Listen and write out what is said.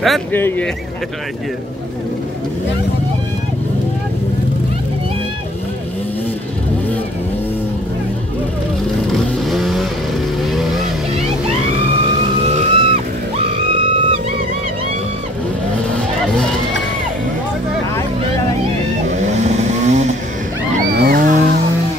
That yeah, yeah, yeah.